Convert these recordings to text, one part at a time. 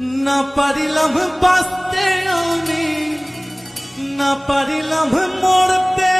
না পারিলাম বাঁচতে আমি, না পারিলাম মরতে।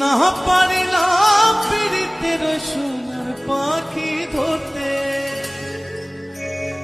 না পারিলাম পীড়িতের সোনার পাখি ধরতে।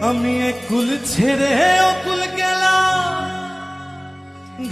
আমি একুল ছেড়ে অকুল গেলাম,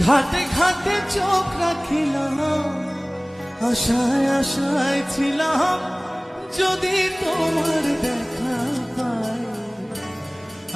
ঘাটে ঘাটে চোখ রাখিলাম, আশায় আশায় ছিলাম যদি তোমার দেখা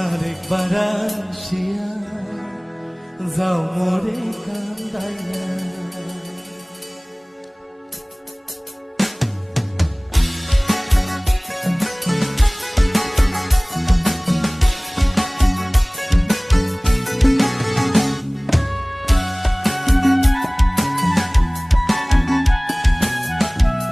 আরেকবার আসিয়া যাও মোরে কান্দাইয়া।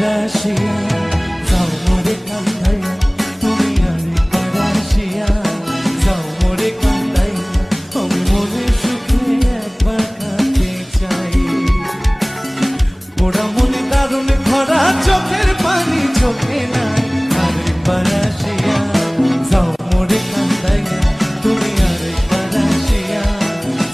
다시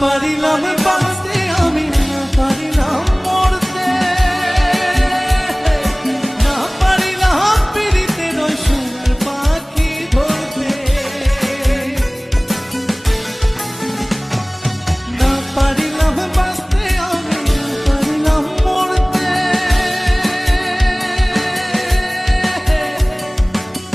পারিলাম পা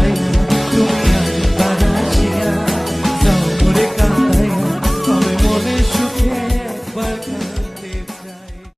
Janaína,